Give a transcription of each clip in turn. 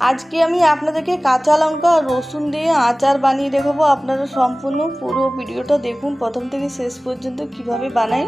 আজকে আমি আপনাদেরকে কাঁচা লঙ্কা রসুন দিয়ে আচার বানিয়ে দেখাবো। আপনারা সম্পূর্ণ পুরো ভিডিওটা দেখুন, প্রথম থেকে শেষ পর্যন্ত কীভাবে বানাই।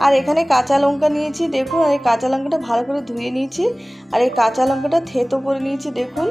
আর এখানে কাঁচা লঙ্কা নিয়েছি, দেখুন আর এই কাঁচা লঙ্কাটা ভালো করে ধুয়ে নিয়েছি। আর এই কাঁচা লঙ্কাটা থেতো করে নিয়েছি, দেখুন,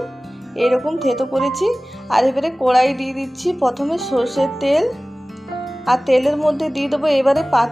এরকম থেতো করেছি। আর এবারে কড়াই দিয়ে দিচ্ছি প্রথমে সর্ষের তেল। আর তেলের মধ্যে দিয়ে দেবো এবারে পাঁচ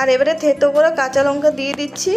আর এবারে থেতো করে কাঁচা লঙ্কা দিয়ে দিচ্ছি।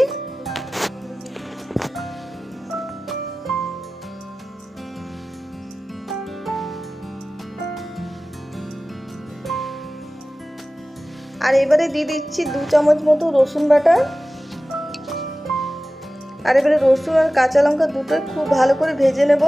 আর এবারে দিয়ে দিচ্ছি দু চামচ মতো রসুন বাটা। আর এবারে রসুন আর কাঁচা লঙ্কা দুটোই খুব ভালো করে ভেজে নেব।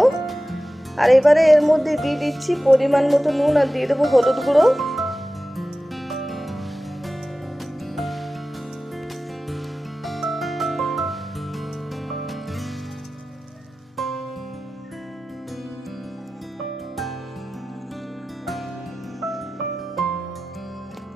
আর এবারে এর মধ্যে দিয়ে দিচ্ছি পরিমাণ মতো নুন আর দিয়ে দেবো হলুদ গুঁড়ো।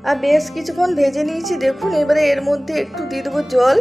আর বেশ কিছুক্ষণ ভেজে নিয়েছি, দেখুন, এবারে এর মধ্যে একটু দিয়ে দেবো জল।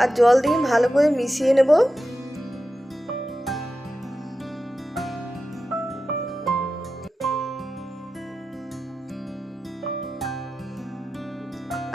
আর জল দিয়ে ভালো করে মিশিয়ে নেব।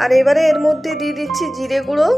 আর এবারে এর মধ্যে দিয়ে দিচ্ছি জিরে গুঁড়ো।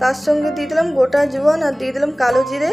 তার সঙ্গে দিয়ে দিলাম গোটা জোয়ান আর দিয়ে দিলাম কালো জিরে।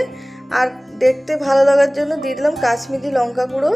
আর দেখতে ভালো লাগার জন্য দিয়ে দিলাম কাশ্মীরি লঙ্কা গুঁড়ো।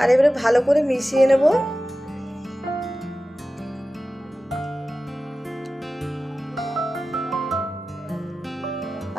আর এবারে ভালো করে মিশিয়ে নেব।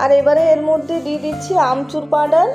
আর এবারে এর মধ্যে দিয়ে দিচ্ছি আমচুর পাউডার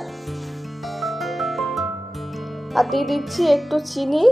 আর দিয়ে দিচ্ছি একটু চিনি।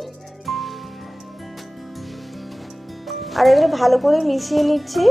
আর এবারে ভালো করে মিশিয়ে নিচ্ছি।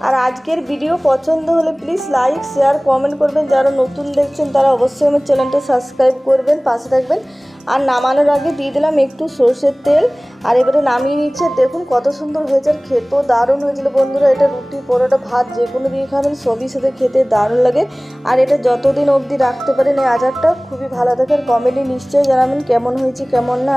আর আজকের ভিডিও পছন্দ হলে প্লিজ লাইক শেয়ার কমেন্ট করবেন। যারা নতুন দেখছেন, তারা অবশ্যই আমার চ্যানেলটা সাবস্ক্রাইব করবেন, পাশে থাকবেন। আর নামানোর আগে দিয়ে দিলাম একটু সর্ষের তেল। আর এবারে নামিয়ে নিচ্ছে। দেখুন কত সুন্দর হয়েছে। আর খেতেও দারুণ হয়েছিল। বন্ধুরা, এটা রুটি, পরোটা, ভাত, যে কোনো দিয়ে খাবেন, সবই সাথে খেতে দারুণ লাগে। আর এটা যতদিন অবধি রাখতে পারেন এই আচারটা, খুবই ভালো থাকে। আর কমেডি নিশ্চয়ই জানাবেন কেমন হয়েছে, কেমন না।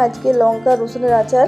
আজকে লঙ্কা, রসুনের আচার।